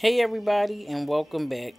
Hey everybody and welcome back.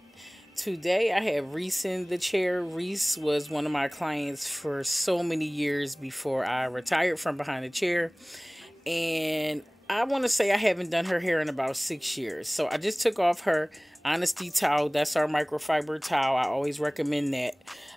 Today I have Reese in the chair. Reese was one of my clients for so many years before I retired from behind the chair. And I want to say I haven't done her hair in about six years. So I just took off her Honesty towel. That's our microfiber towel. I always recommend that.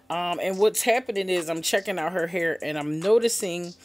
Um, and what's happening is I'm checking out her hair and I'm noticing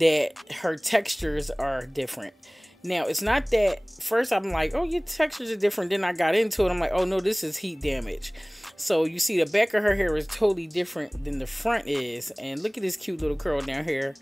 that her textures are different. Now, it's not that first I'm like, oh, your textures are different. Then I got into it. I'm like, oh, no, this is heat damage. So you see the back of her hair is totally different than the front is. And look at this cute little curl down here.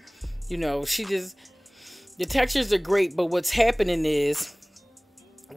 You know, she just, the textures are great. But what's happening is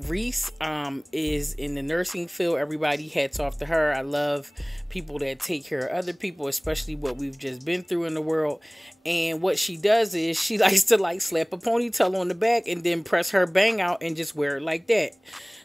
Reese um, is in the nursing field. Everybody hats off to her. I love people that take care of other people, especially what we've just been through in the world. And what she does is she likes to like slap a ponytail on the back and then press her bang out and just wear it like that.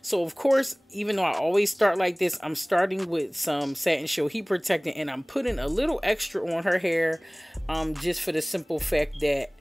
So of course, even though I always start like this, I'm starting with some Satin Shield heat protectant and I'm putting a little extra on her hair um, just for the simple fact that,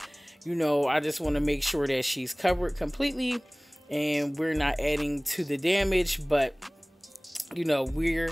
you know, I just want to make sure that she's covered completely and we're not adding to the damage but you know we're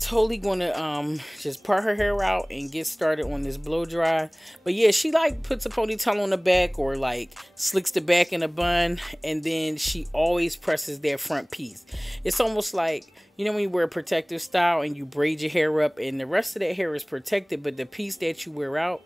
totally gonna um just part her hair out and get started on this blow dry. But yeah she like puts a ponytail on the back or like slicks the back in a bun and then she always presses that front piece. It's almost like you know when you wear a protective style and you braid your hair up and the rest of that hair is protected but the piece that you wear out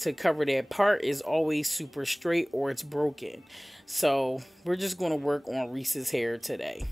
to cover that part is always super straight or it's broken so we're just going to work on Reese's hair today.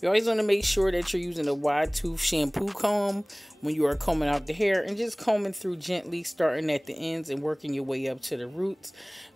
You always want to make sure that you're using a wide tooth shampoo comb when you are combing out the hair and just combing through gently starting at the ends and working your way up to the roots.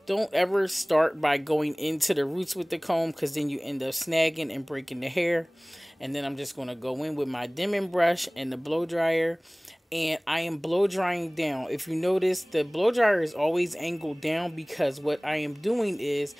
Don't ever start by going into the roots with the comb because then you end up snagging and breaking the hair and then I'm just going to go in with my Denman brush and the blow dryer and I am blow drying down. If you notice, the blow dryer is always angled down because what I am doing is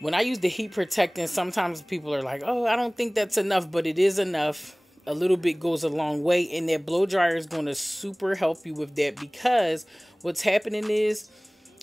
when I use the heat protectant, sometimes people are like, oh, I don't think that's enough, but it is enough. A little bit goes a long way, and that blow dryer is going to super help you with that because what's happening is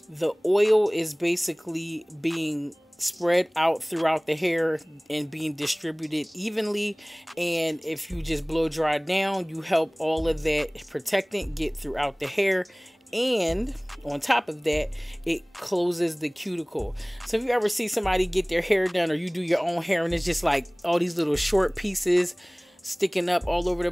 the oil is basically being spread out throughout the hair and being distributed evenly. And if you just blow dry down you help all of that protectant get throughout the hair. And on top of that it closes the cuticle. So if you ever see somebody get their hair done or you do your own hair and it's just like all these little short pieces sticking up all over the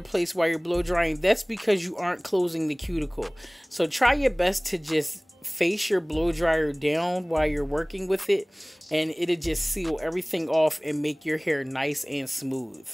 place while you're blow drying that's because you aren't closing the cuticle. So try your best to just face your blow dryer down while you're working with it and it'll just seal everything off and make your hair nice and smooth.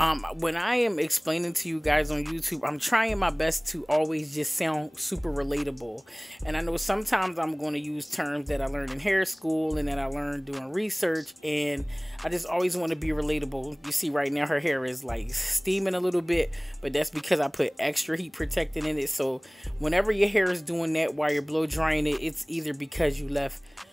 Um, when I am explaining to you guys on YouTube, I'm trying my best to always just sound super relatable. And I know sometimes I'm going to use terms that I learned in hair school and that I learned doing research. And I just always want to be relatable. You see, right now her hair is like steaming a little bit, but that's because I put extra heat protectant in it. So whenever your hair is doing that while you're blow drying it, it's either because you left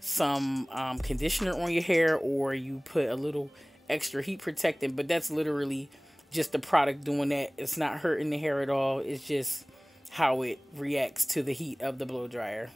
some um, conditioner on your hair or you put a little extra heat protectant, but that's literally just the product doing that. It's not hurting the hair at all. It's just how it reacts to the heat of the blow dryer.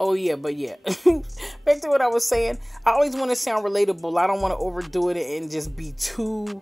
Oh yeah, but yeah. Back to what I was saying. I always want to sound relatable. I don't want to overdo it and just be too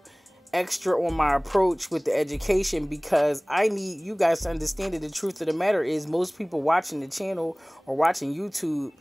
extra on my approach with the education because I need you guys to understand that the truth of the matter is most people watching the channel or watching YouTube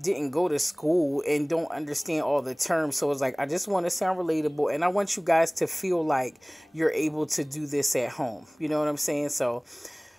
didn't go to school and don't understand all the terms. So it's like, I just want to sound relatable and I want you guys to feel like you're able to do this at home. You know what I'm saying? So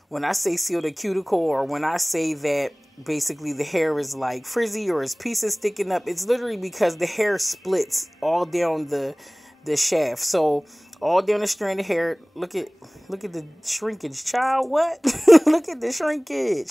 when I say seal the cuticle or when I say that basically the hair is like frizzy or its pieces sticking up, it's literally because the hair splits all down the the shaft. So all down the strand of hair, look at look at the shrinkage. Child, what? look at the shrinkage.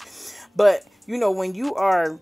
But you know, when you are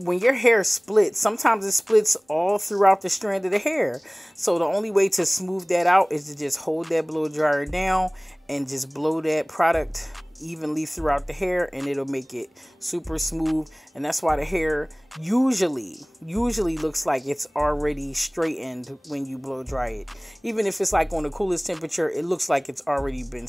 when your hair splits, sometimes it splits all throughout the strand of the hair. So the only way to smooth that out is to just hold that blow dryer down and just blow that product evenly throughout the hair and it'll make it super smooth. And that's why the hair usually usually looks like it's already straightened when you blow dry it. Even if it's like on the coolest temperature it looks like it's already been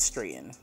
straightened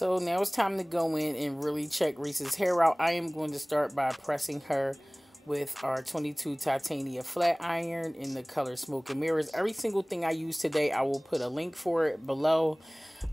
So now it's time to go in and really check Reese's hair out. I am going to start by pressing her with our 22 titania flat iron in the color smoke and mirrors. Every single thing i use today i will put a link for it below.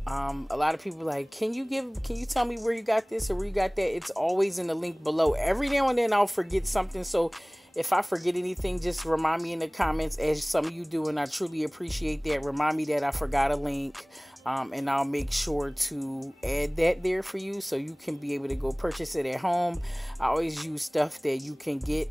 Um, a lot of people like can you give can you tell me where you got this or where you got that? It's always in the link below. Every now and then i'll forget something. So if I forget anything, just remind me in the comments. As some of you do, and I truly appreciate that. Remind me that I forgot a link, um, and I'll make sure to add that there for you so you can be able to go purchase it at home. I always use stuff that you can get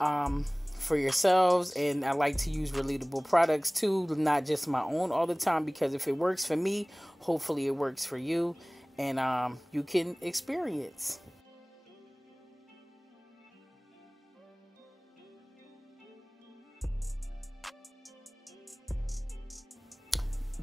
um, for yourselves, and I like to use relatable products too, not just my own all the time, because if it works for me, hopefully it works for you, and um, you can experience.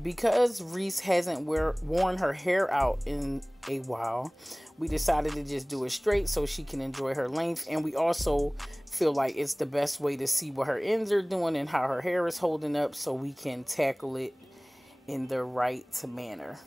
Because Reese hasn't wear, worn her hair out in a while, we decided to just do it straight so she can enjoy her length. And we also feel like it's the best way to see what her ends are doing and how her hair is holding up so we can tackle it in the right manner.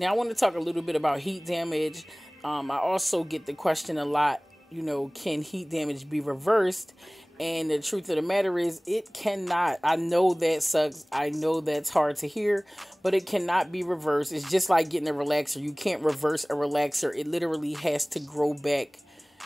Now, I want to talk a little bit about heat damage. Um, I also get the question a lot, you know, can heat damage be reversed? And the truth of the matter is, it cannot. I know that sucks. I know that's hard to hear, but it cannot be reversed. It's just like getting a relaxer. You can't reverse a relaxer, it literally has to grow back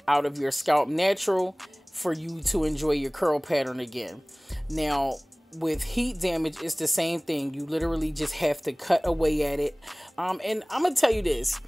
out of your scalp natural for you to enjoy your curl pattern again. Now, with heat damage, it's the same thing. You literally just have to cut away at it. Um, and I'm gonna tell you this: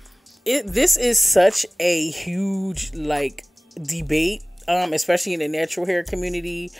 it this is such a huge like debate, um, especially in the natural hair community.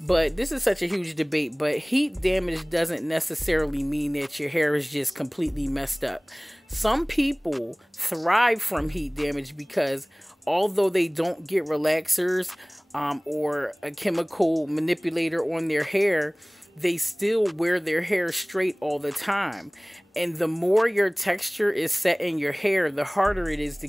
But this is such a huge debate. But heat damage doesn't necessarily mean that your hair is just completely messed up. Some people thrive from heat damage because although they don't get relaxers um, or a chemical manipulator on their hair, they still wear their hair straight all the time. And the more your texture is set in your hair, the harder it is to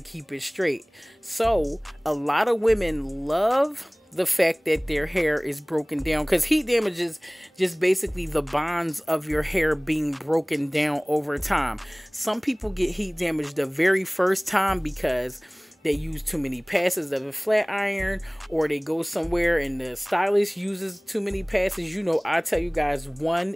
keep it straight. So, a lot of women love the fact that their hair is broken down because heat damage is just basically the bonds of your hair being broken down over time. Some people get heat damage the very first time because they use too many passes of a flat iron or they go somewhere and the stylist uses too many passes. You know i tell you guys one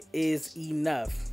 is enough.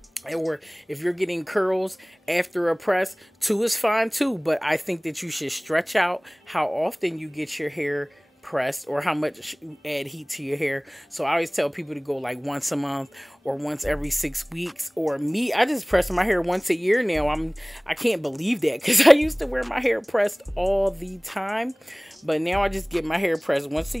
Or if you're getting curls after a press two is fine too but i think that you should stretch out how often you get your hair pressed or how much you add heat to your hair. So I always tell people to go like once a month or once every six weeks. Or me, I just press my hair once a year now. I'm I can't believe that because I used to wear my hair pressed all the time. But now I just get my hair pressed once a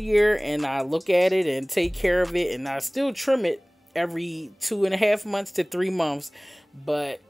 year and I look at it and take care of it and I still trim it every two and a half months to three months. But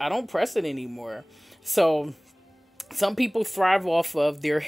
I don't press it anymore. So some people thrive off of their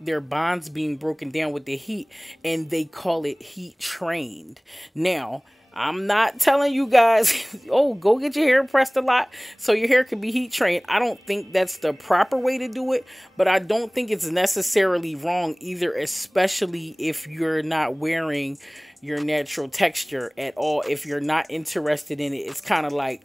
their bonds being broken down with the heat and they call it heat trained. Now i'm not telling you guys oh go get your hair pressed a lot so your hair can be heat trained. I don't think that's the proper way to do it but i don't think it's necessarily wrong either especially if you're not wearing your natural texture at all. If you're not interested in it it's kind of like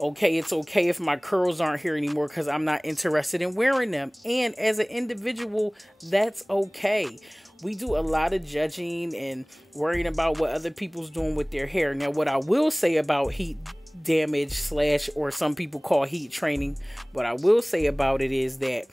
okay it's okay if my curls aren't here anymore because i'm not interested in wearing them. And as an individual that's okay. We do a lot of judging and worrying about what other people's doing with their hair. Now what i will say about heat damage slash or some people call heat training what i will say about it is that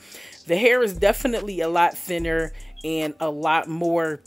the hair is definitely a lot thinner and a lot more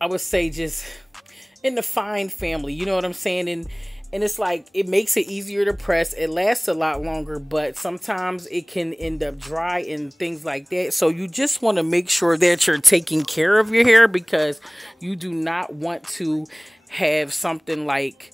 i would say just in the fine family you know what i'm saying? And and it's like it makes it easier to press. It lasts a lot longer but sometimes it can end up dry and things like that. So you just want to make sure that you're taking care of your hair because you do not want to have something like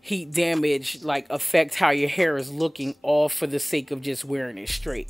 heat damage like affect how your hair is looking all for the sake of just wearing it straight.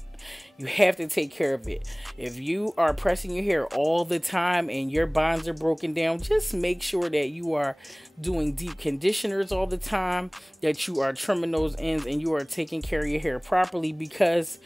You have to take care of it. If you are pressing your hair all the time and your bonds are broken down, just make sure that you are doing deep conditioners all the time, that you are trimming those ends and you are taking care of your hair properly because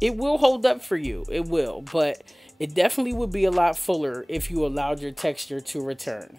it will hold up for you. It will, but it definitely would be a lot fuller if you allowed your texture to return.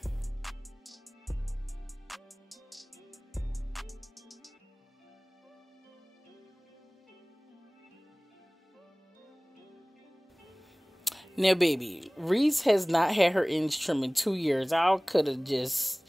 Now, baby, Reese has not had her ends trimmed in two years. I could have just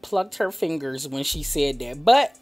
plucked her fingers when she said that. But,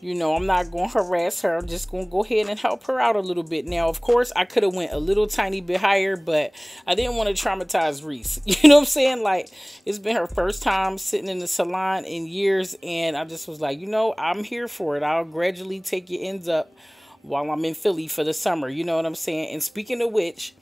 you know, I'm not going to harass her. I'm just going to go ahead and help her out a little bit. Now, of course, I could have went a little tiny bit higher, but I didn't want to traumatize Reese. You know what I'm saying? Like, it's been her first time sitting in the salon in years, and I just was like, you know, I'm here for it. I'll gradually take your ends up while I'm in Philly for the summer. You know what I'm saying? And speaking of which,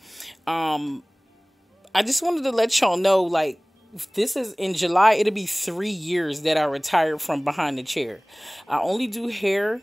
um, I just wanted to let y'all know, like, this is in July, it'll be three years that I retired from behind the chair. I only do hair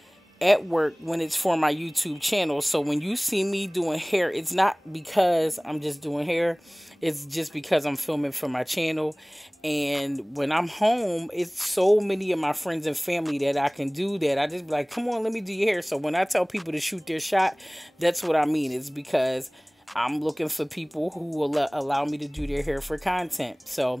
at work when it's for my YouTube channel. So when you see me doing hair, it's not because I'm just doing hair. It's just because I'm filming for my channel. And when I'm home, it's so many of my friends and family that I can do that. I just be like, come on, let me do your hair. So when I tell people to shoot their shot, that's what I mean. It's because I'm looking for people who will allow me to do their hair for content. So,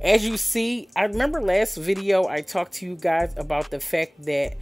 as you see, I remember last video I talked to you guys about the fact that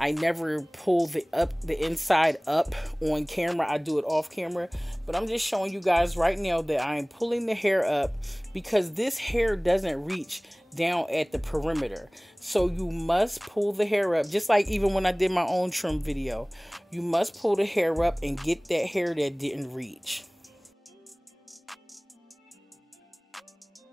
I never pull the up the inside up on camera. I do it off camera, but I'm just showing you guys right now that I'm pulling the hair up because this hair doesn't reach down at the perimeter. So you must pull the hair up, just like even when I did my own trim video. You must pull the hair up and get that hair that didn't reach.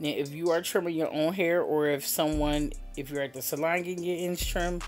Now, if you are trimming your own hair, or if someone, if you're at the salon getting your ends trimmed,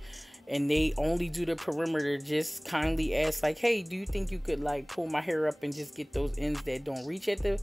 and they only do the perimeter, just kindly ask like, hey, do you think you could like pull my hair up and just get those ends that don't reach at the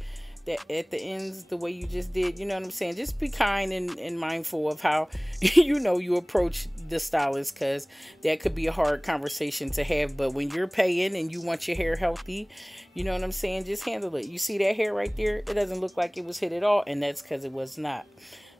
at the ends the way you just did you know what i'm saying? Just be kind and, and mindful of how you know you approach the stylist because that could be a hard conversation to have. But when you're paying and you want your hair healthy you know what i'm saying? Just handle it. You see that hair right there? It doesn't look like it was hit at all and that's because it was not.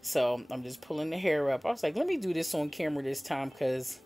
So i'm just pulling the hair up. I was like let me do this on camera this time because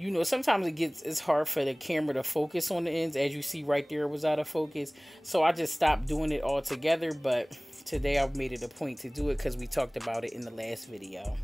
you know, sometimes it gets it's hard for the camera to focus on the ends. As you see right there, was out of focus. So I just stopped doing it altogether. But today I've made it a point to do it because we talked about it in the last video.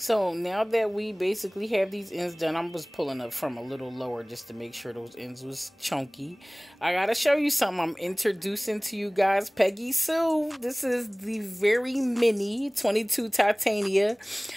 So now that we basically have these ends done, I'm just pulling up from a little lower just to make sure those ends was chunky. I gotta show you something. I'm introducing to you guys Peggy Sue. This is the very mini 22 Titania.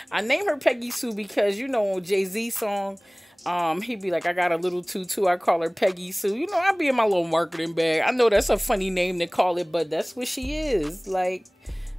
I name her Peggy Sue because you know Jay-Z song um, he'd be like, I got a little tutu. I call her Peggy Sue. You know, I'd be in my little marketing bag. I know that's a funny name to call it, but that's what she is. Like,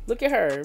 look at her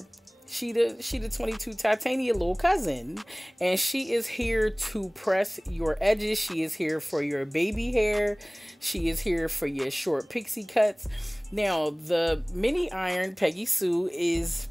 she the she the 22 titania little cousin. And she is here to press your edges. She is here for your baby hair. She is here for your short pixie cuts. Now the mini iron peggy sue is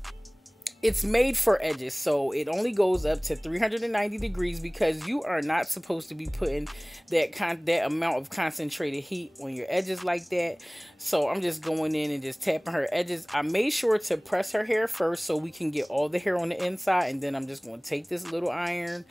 it's made for edges so it only goes up to 390 degrees because you are not supposed to be putting that con that amount of concentrated heat on your edges like that. So i'm just going in and just tapping her edges. I made sure to press her hair first so we can get all the hair on the inside and then i'm just going to take this little iron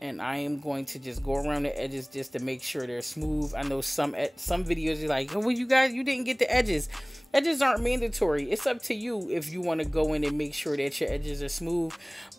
and I am going to just go around the edges just to make sure they're smooth. I know some some videos are like, well, you guys, you didn't get the edges. Edges aren't mandatory. It's up to you if you want to go in and make sure that your edges are smooth.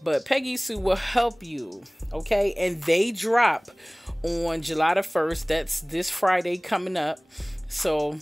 But Peggy Sue will help you, okay? And they drop on July the 1st. That's this Friday coming up. So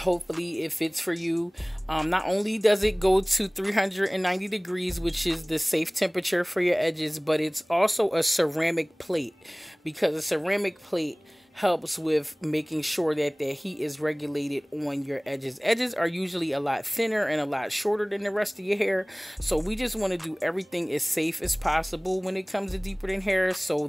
hopefully it fits for you um, not only does it go to 390 degrees which is the safe temperature for your edges but it's also a ceramic plate because a ceramic plate helps with making sure that the heat is regulated on your edges. Edges are usually a lot thinner and a lot shorter than the rest of your hair. So we just want to do everything as safe as possible when it comes to deeper than hair. So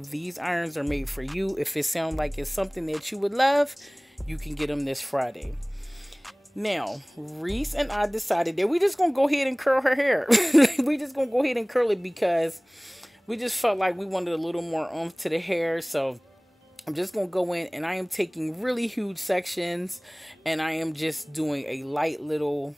these irons are made for you. If it sounds like it's something that you would love, you can get them this Friday. Now, Reese and I decided that we're just gonna go ahead and curl her hair. we're just gonna go ahead and curl it because we just felt like we wanted a little more oomph to the hair. So I'm just going to go in and I am taking really huge sections and I am just doing a light little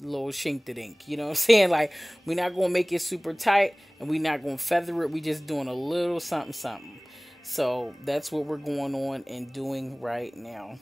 little shink to dink. You know what I'm saying? Like we're not going to make it super tight and we're not going to feather it. We're just doing a little something something. So that's what we're going on and doing right now.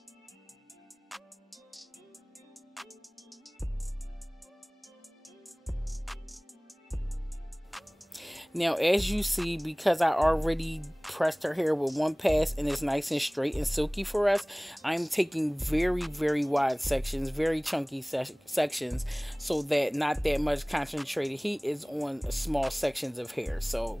Now, as you see, because I already pressed her hair with one pass and it's nice and straight and silky for us, I'm taking very, very wide sections, very chunky se sections, so that not that much concentrated heat is on small sections of hair. So,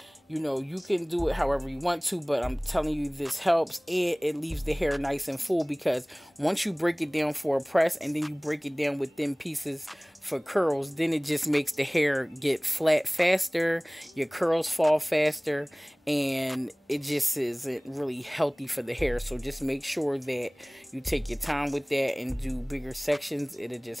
you know you can do it however you want to but i'm telling you this helps and it leaves the hair nice and full because once you break it down for a press and then you break it down with thin pieces for curls then it just makes the hair get flat faster your curls fall faster and it just isn't really healthy for the hair. So just make sure that you take your time with that and do bigger sections. It'll just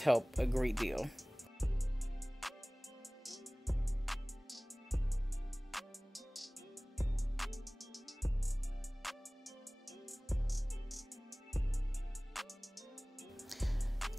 help a great deal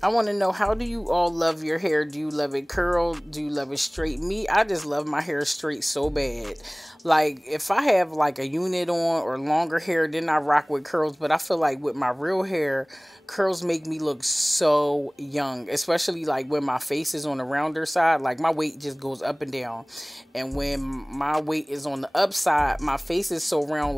I want to know how do you all love your hair? Do you love it curled? Do you love it straight? Me, I just love my hair straight so bad. Like if I have like a unit on or longer hair, then I rock with curls. But I feel like with my real hair, curls make me look so young, especially like when my face is on the rounder side. Like my weight just goes up and down, and when my weight is on the upside, my face is so round.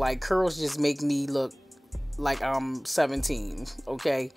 Like curls just make me look like I'm 17. Okay.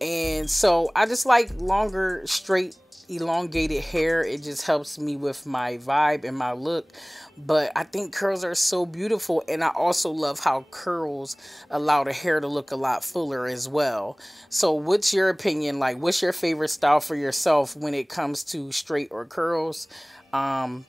And so I just like longer, straight, elongated hair. It just helps me with my vibe and my look. But I think curls are so beautiful. And I also love how curls allow the hair to look a lot fuller as well. So what's your opinion? Like, what's your favorite style for yourself when it comes to straight or curls? Um,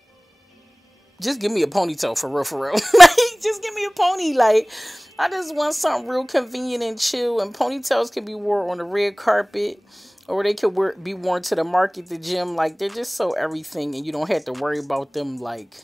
just give me a ponytail for real, for real. like, just give me a pony. Like, I just want something real convenient and chill. And ponytails can be worn on the red carpet or they could wear, be worn to the market, the gym. Like, they're just so everything. And you don't have to worry about them, like,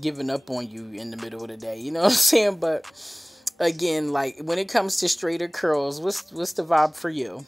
giving up on you in the middle of the day. You know what I'm saying? But, again, like, when it comes to straighter curls, what's, what's the vibe for you?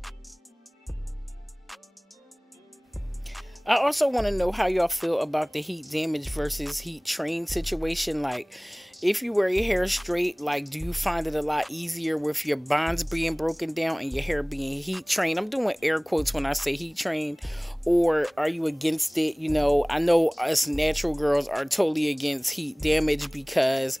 I also want to know how y'all feel about the heat damage versus heat train situation. Like, if you wear your hair straight, like, do you find it a lot easier with your bonds being broken down and your hair being heat trained? I'm doing air quotes when I say heat trained, or are you against it? You know, I know us natural girls are totally against heat damage because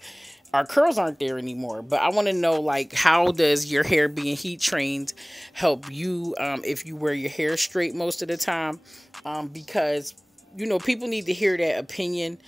our curls aren't there anymore but i want to know like how does your hair being heat trained help you um, if you wear your hair straight most of the time? Um, because you know people need to hear that opinion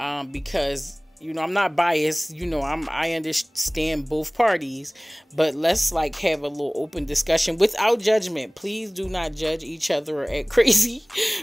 um, because you know i'm not biased you know i'm i understand both parties but let's like have a little open discussion without judgment. Please do not judge each other or act crazy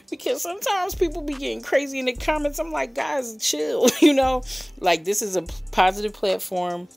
because sometimes people be getting crazy in the comments. I'm like guys chill you know? Like this is a positive platform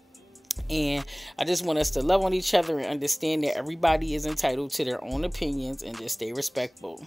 and I just want us to love on each other and understand that everybody is entitled to their own opinions and just stay respectful.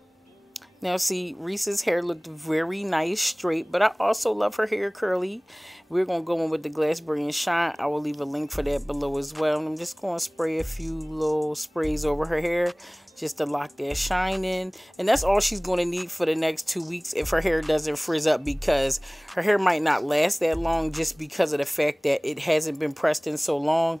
Now see, Reese's hair looked very nice straight, but I also love her hair curly. We're going to go in with the Glass Brilliant Shine. I will leave a link for that below as well. And I'm just going to spray a few little sprays over her hair just to lock that shine in. And that's all she's going to need for the next two weeks if her hair doesn't frizz up because her hair might not last that long just because of the fact that it hasn't been pressed in so long.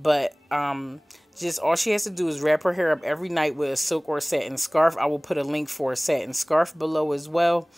But um, just all she has to do is wrap her hair up every night with a silk or satin scarf. I will put a link for a satin scarf below as well.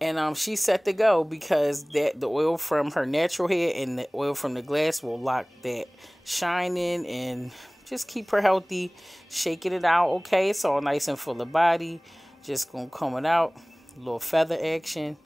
And um, she's set to go because that the oil from her natural hair and the oil from the glass will lock that shine in and just keep her healthy. Shaking it out, okay? It's all nice and full of body. Just gonna comb it out. A little feather action.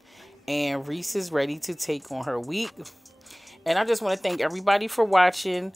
And Reese is ready to take on her week. And I just want to thank everybody for watching.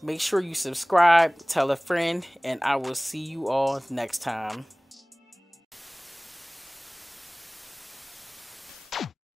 Make sure you subscribe, tell a friend, and I will see you all next time.